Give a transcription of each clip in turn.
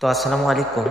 তো আসসালামু আলাইকুম।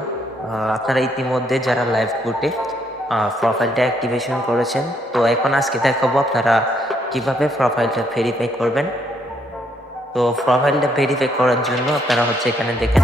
আপনারা ইতিমধ্যে যারা লাইভ কোর্টে প্রোফাইলটা অ্যাক্টিভেশন করেছেন, তো এখন আজকে দেখাবো আপনারা কীভাবে প্রোফাইলটা ভেরিফাই করবেন। তো প্রোফাইলটা ভেরিফাই করার জন্য আপনারা হচ্ছে এখানে দেখেন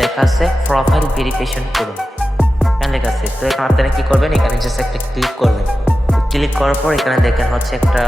লেখা আছে প্রোফাইল ভেরিফিকেশন করুন। এখানে লেখা আছে, তো এখন আপনারা কি করবেন? এখানে জাস্ট একটা ক্লিক করবেন। ক্লিক করার পর এখানে দেখেন হচ্ছে একটা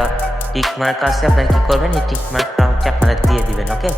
টিক মার্ক আছে, আপনারা কি করবেন? এই টিক মার্কটা হচ্ছে আপনারা দিয়ে দিবেন ওকে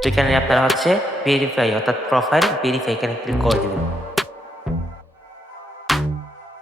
তো এখানে আপনারা হচ্ছে ভেরিফাই অর্থাৎ প্রোফাইল ভেরিফাই এখানে ক্লিক করে দেবেন।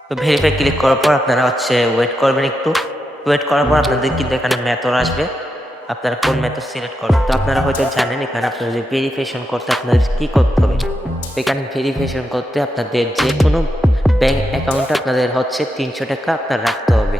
তো ভেরিফাই ক্লিক করার পর আপনারা হচ্ছে ওয়েট করবেন একটু। ওয়েট করার পর আপনাদের কিন্তু এখানে মেথড আসবে। আপনারা কোন মেথড সিলেক্ট করবেন। তো আপনারা হয়তো জানেন এখানে আপনাদের ভেরিফিকেশন করতে আপনাদের কি করতে হবে। এখানে ভেরিফিকেশন করতে আপনাদের যে কোনো ব্যাংক অ্যাকাউন্টে আপনাদের হচ্ছে তিনশো টাকা আপনার রাখতে হবে।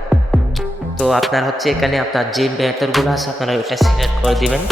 তো আপনার হচ্ছে এখানে আপনার যে মেথডগুলো আছে, আপনারা ওটা সিলেক্ট করে দিবেন।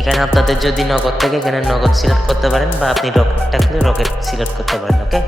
এখানে আপনাদের যদি নগদ থাকে, এখানে নগদ সিলেক্ট করতে পারেন বা আপনি রকেট থাকলে রকেট সিলেক্ট করতে পারেন ওকে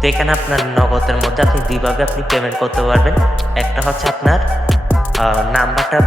তো এখানে আপনার নগদের মধ্যে আপনি দুইভাবে আপনি পেমেন্ট করতে পারবেন। একটা হচ্ছে আপনার নাম্বারটা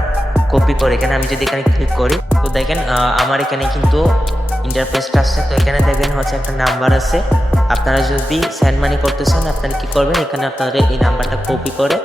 কপি করে এখানে আমি যদি এখানে ক্লিক করি, তো দেখেন আমার এখানে কিন্তু ইন্টারফেসটা আসছে তো এখানে দেখেন হচ্ছে একটা নাম্বার আছে। আপনারা যদি সেন্ড মানি করতে চান, আপনারা কি করবেন? এখানে আপনারা এই নাম্বারটা কপি করে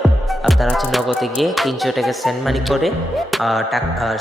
আপনারা হচ্ছে নগদে গিয়ে তিনশো টাকা সেন্ড মানি করে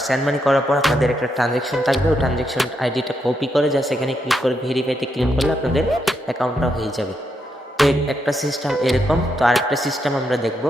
সেন্ড মানি করার পর আপনাদের একটা ট্রানজ্যাকশন থাকবে। ওই ট্রানজ্যাকশন আইডিটা কপি করে যা সেখানে ক্লিক করে ভেরিফাইতে ক্লিক করলে আপনাদের অ্যাকাউন্টটা হয়ে যাবে। তো একটা সিস্টেম এরকম, তো আরেকটা সিস্টেম আমরা দেখব।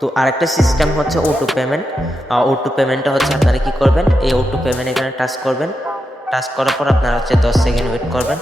তো আরেকটা সিস্টেম হচ্ছে ওটো পেমেন্ট ওটো পেমেন্টটা হচ্ছে আপনারা কি করবেন? এই ওটো পেমেন্ট এখানে টাচ করবেন। টাচ করার পর আপনারা হচ্ছে দশ সেকেন্ড ওয়েট করবেন।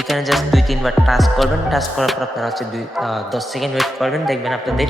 এখানে জাস্ট দুই, তিনবার টাচ করবেন। টাচ করার পর আপনারা হচ্ছে দুই দশ সেকেন্ড ওয়েট করবেন। দেখবেন আপনাদের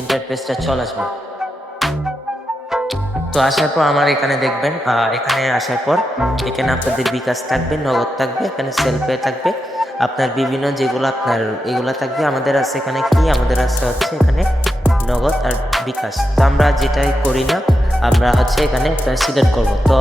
ইন্টারফেসটা চলে আসবে। তো আসার পর আমার এখানে দেখবেন এখানে আসার পর এখানে আপনাদের বিকাশ থাকবে, নগদ থাকবে, এখানে সেলফে থাকবে। আপনার বিভিন্ন যেগুলো আপনার এগুলো থাকবে, আমাদের আছে এখানে কি? আমাদের আছে হচ্ছে এখানে নগদ আর বিকাশ। তো আমরা যেটাই করি না, আমরা হচ্ছে এখানে সিলেক্ট করব। তো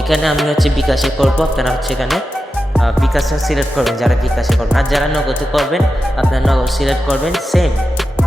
এখানে আমি হচ্ছে বিকাশে করব, আপনারা হচ্ছে এখানে আহ, বিকাশে সিলেক্ট করবেন যারা বিকাশে করবেন। আর যারা নগদে করবেন আপনার নগদ সিলেক্ট করবেন সেম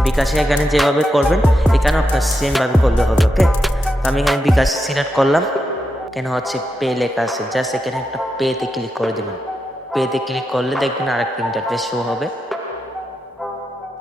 বিকাশে এখানে যেভাবে করবেন এখানে আপনার সেমভাবে করলে হবে ওকে তো আমি এখানে বিকাশ সিলেক্ট করলাম। এখানে হচ্ছে পে লেখা আছে। জাস্ট এখানে একটা পেতে ক্লিক করে দেবেন। পেতে ক্লিক করলে দেখবেন আরেকটা ইন্টারফেস শো হবে।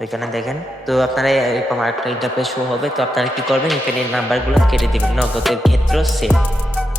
এখানে দেখেন তো আপনারা এরকম আরেকটা ইন্টারফেস শো হবে। তো আপনারা কি করবেন? এখানে নাম্বারগুলো কেটে দেবেন। নগদের ক্ষেত্রেও সেম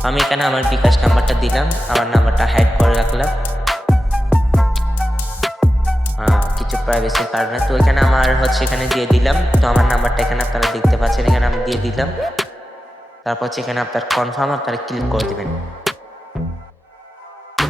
আমি এখানে আমার বিকাশ নাম্বারটা দিলাম, আমার নাম্বারটা হাইড করে রাখলাম। কিছু প্রাইভেসির কারণে তো এখানে আমার হচ্ছে এখানে দিয়ে দিলাম। তো আমার নাম্বারটা এখানে আপনারা দেখতে পাচ্ছেন, এখানে আমি দিয়ে দিলাম। তারপর হচ্ছে এখানে আপনার কনফার্ম আপনারা ক্লিক করে দেবেন।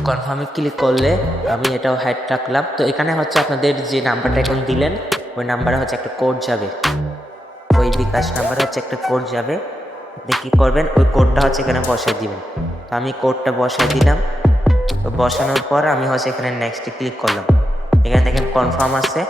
কনফার্মে ক্লিক করলে আমি এটাও হাইড রাখলাম। তো এখানে হচ্ছে আপনাদের যে নাম্বারটা এখন দিলেন, ওই নাম্বারে হচ্ছে একটা কোড যাবে। ওই বিকাশ নাম্বারে হচ্ছে একটা কোড যাবে। কী করবেন? ওই কোডটা হচ্ছে এখানে বসাই দিবেন। তো আমি কোডটা বসাই দিলাম। তো বসানোর পর আমি হচ্ছে এখানে নেক্সটে ক্লিক করলাম। এখানে দেখেন কনফার্ম আছে।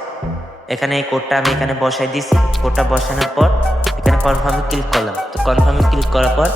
এখানে এই কোডটা আমি এখানে বসাই দিছি। কোডটা বসানোর পর এখানে কনফার্মে ক্লিক করলাম। তো কনফার্মে ক্লিক করার পর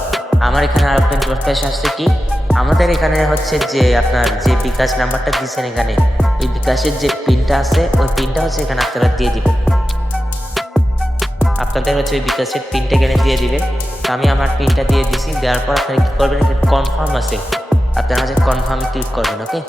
আমার এখানে আর একটা ইন্টারফেস আসছে কি? আমাদের এখানে হচ্ছে যে আপনার যে বিকাশ নাম্বারটা দিয়েছেন এখানে, এই বিকাশের যে পিনটা আছে, ওই পিনটা হচ্ছে এখানে আপনারা দিয়ে দিবেন। আপনাদের হচ্ছে ওই বিকাশের পিনটা এখানে দিয়ে দিবেন। তো আমি আমার পিনটা দিয়ে দিছি, দেওয়ার পর আপনারা কী করবেন কনফার্ম আছে। আপনারা হচ্ছে কনফার্মে ক্লিক করবেন ওকে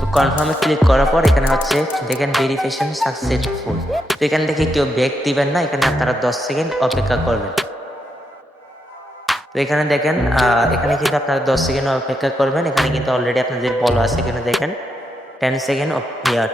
তো কনফার্মে ক্লিক করার পর এখানে হচ্ছে দেখেন ভেরিফিকেশন সাকসেসফুল তো এখান থেকে কেউ ব্যাক দিবেন না, এখানে আপনারা দশ সেকেন্ড অপেক্ষা করবেন। তো এখানে দেখেন এখানে কিন্তু আপনারা দশ সেকেন্ড অপেক্ষা করবেন, এখানে কিন্তু অলরেডি আপনাদের বলা আছে, এখানে দেখেন। টেন সেকেন্ড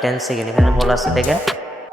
টেন সেকেন্ড এখানে বলা আছে, দেখেন।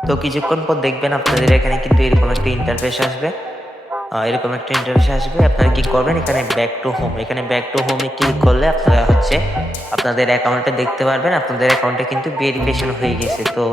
তো কিছুক্ষণ পর দেখবেন আপনাদের এখানে কিন্তু এরকম একটা ইন্টারফেস আসবে। এরকম একটা ইন্টারফেস আসবে। আপনারা কি করবেন, এখানে ব্যাক টু হোম এখানে ব্যাক টু হোমে ক্লিক করলে আপনারা হচ্ছে আপনাদের অ্যাকাউন্টে দেখতে পারবেন। আপনাদের অ্যাকাউন্টে কিন্তু ভেরিফিকেশন হয়ে গেছে। তো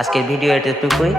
আজকের ভিডিও এতটুকুই।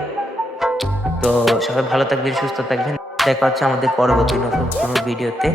তো সবাই ভালো থাকবেন, সুস্থ থাকবেন। দেখা হচ্ছে আমাদের পরবর্তী নতুন কোনো ভিডিওতে